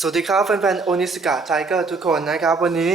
สวัสดีครับแฟนๆโอนิสกะไทเกอร์ทุกคนนะครับ วันนี้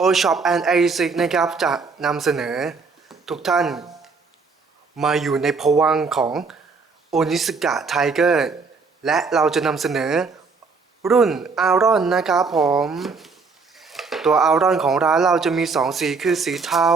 O Shop and a 6นะครับจะนำเสนอทุกท่าน มาอยู่ในภวังของโอนิสกะไทเกอร์และเราจะนำเสนอรุ่นอารอนนะครับผม ตัวอารอนของร้านเราจะมี 2 สีคือสีเทา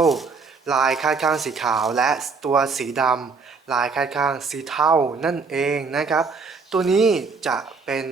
ลายคาดข้างสีขาว และตัวสีดำลายคาดข้างสีเทานั่นเองนะครับ ตัวนี้จะเป็น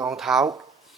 รองเท้า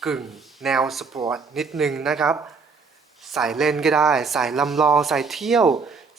กึ่งแนวสปอร์ตนิดนึงนะครับ ใส่เล่นก็ได้ ใส่ลำลองใส่เที่ยว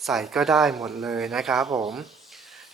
ใส่ก็ได้หมดเลยนะครับผม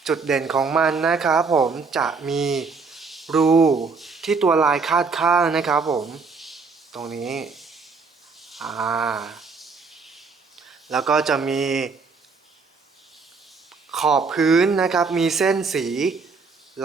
จุดเด่นของมันนะครับผมจะมีรูที่ตัวลายคาดข้างนะครับผมตรงนี้อ่าแล้วก็จะมีขอบพื้นนะครับ มีเส้นสี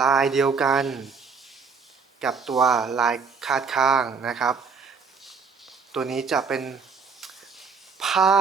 ลายเดียวกัน กับตัวลายคาดข้างนะครับ ตัวนี้จะเป็นผ้า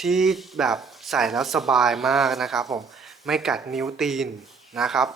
ที่แบบใส่แล้วสบายมากนะครับผมไม่กัดนิ้วตีนนะครับ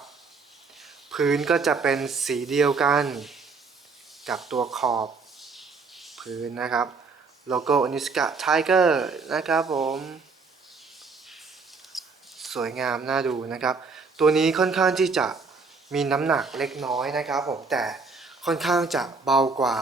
พื้นก็จะเป็นสีเดียวกัน กับตัวขอบพื้นนะครับโลโก้อนิสกะไทเกอร์นะครับผมสวยงามน่าดูนะครับ ตัวนี้ค่อนข้างที่จะ มีน้ำหนักเล็กน้อยนะครับผมแต่ค่อนข้างจะเบากว่า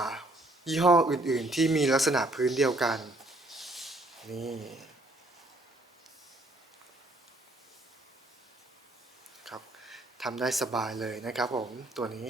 ยี่ห้ออื่นๆ ที่มีลักษณะพื้นเดียวกันนี่ครับทำได้สบายเลยนะครับผมตัวนี้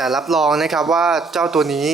แต่รับรองนะครับว่าเจ้าตัวนี้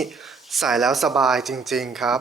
ใส่แล้วสบายจริงๆครับ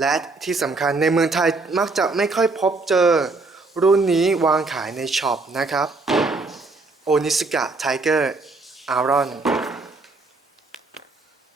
และที่สำคัญในเมืองไทยมักจะไม่ค่อยพบเจอ รุ่นนี้วางขายในช็อปนะครับโอนิสกะไท